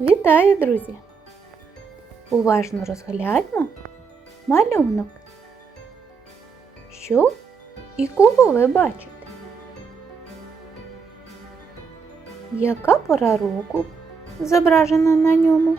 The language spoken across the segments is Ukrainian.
Вітаю, друзі! Уважно розгляньмо малюнок. Що і кого ви бачите? Яка пора року зображена на ньому?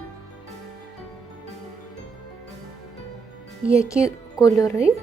Які кольори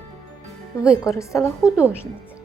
використала художниця?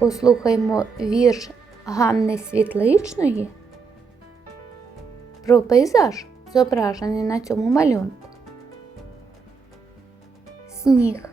Послухаймо вірш Ганни Світличної про пейзаж, зображений на цьому малюнку. Сніг.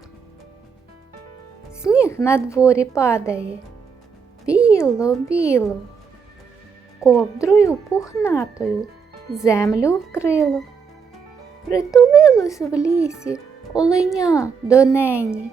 Сніг на дворі падає, біло, біло, ковдрою пухнатою землю вкрило. Притулилось в лісі оленя до нені.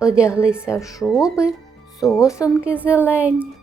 Одяглися в шуби, сосонки зелені.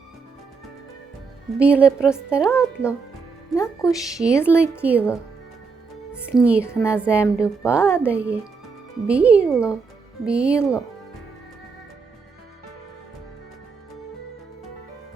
Біле простирадло на кущі злетіло. Сніг на землю падає, біло, біло.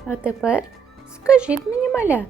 А тепер скажіть мені, малята,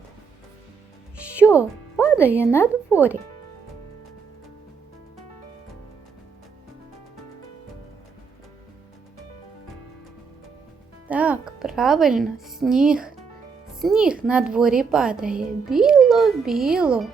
що падає на дворі? Так, правильно, сніг. Сніг на дворі падає біло-біло.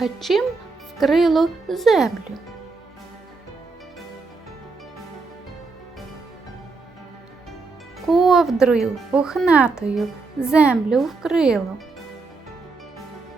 А чим вкрило землю? Ковдрою пухнатою землю вкрило.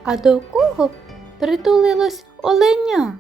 А до кого притулилось оленя?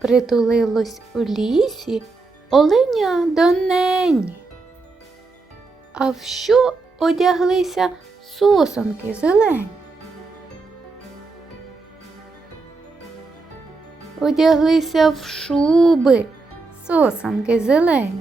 Притулилось у лісі оленя до нені. А в що одяглися сосонки зелені? Одяглися в шуби сосонки зелені.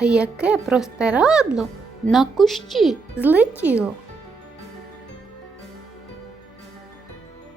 А яке простирадло на кущі злетіло?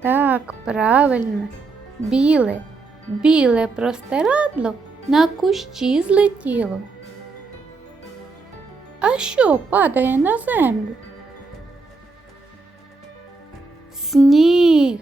Так, правильно, біле, біле простирадло на кущі злетіло. А що падає на землю? Сніг.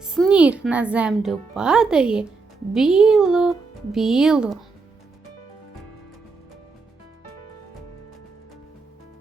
Сніг на землю падає біло, біло.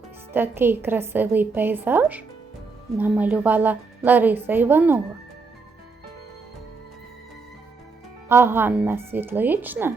Ось такий красивий пейзаж намалювала Лариса Іванова. А Ганна Світлична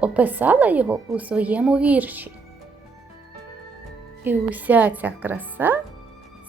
описала його у своєму вірші. І уся ця краса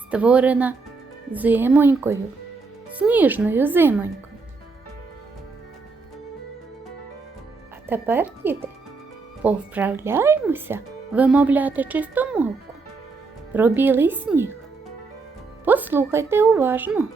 створена зимонькою, сніжною зимонькою. А тепер, діти, повправляємося вимовляти чистомовку про білий сніг. Послухайте уважно.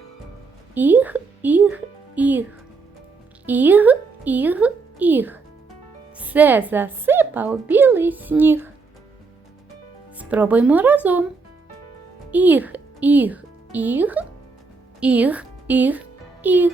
Іг, іг, іг. Іг, іг, іг. Все засипав білий сніг. Спробуймо разом. Іг, іг, іг, іг, іг, іг.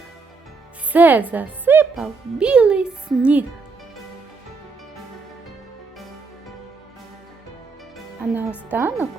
Все засипав білий сніг. А наостанок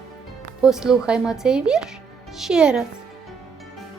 послухаймо цей вірш ще раз.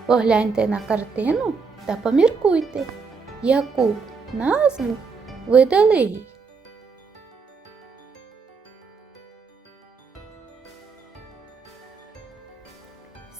Погляньте на картину та поміркуйте, яку назву ви дали їй.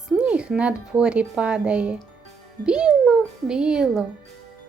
Сніг на дворі падає, біло, біло,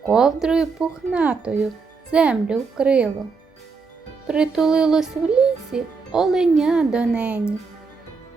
ковдрою пухнатою землю вкрило. Притулилось в лісі оленя до нені,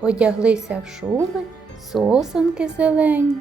одяглися в шуби сосонки зелені,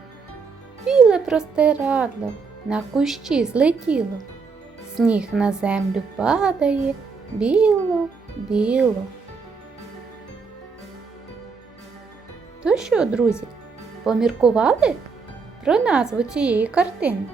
біле простирадло на кущі злетіло, сніг на землю падає, біло, біло. То що, друзі, поміркували про назву цієї картини?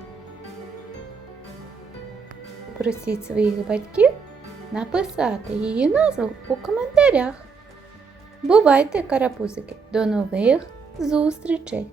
Просіть своїх батьків написати її назву у коментарях. Бувайте, карапузики! До нових зустрічей!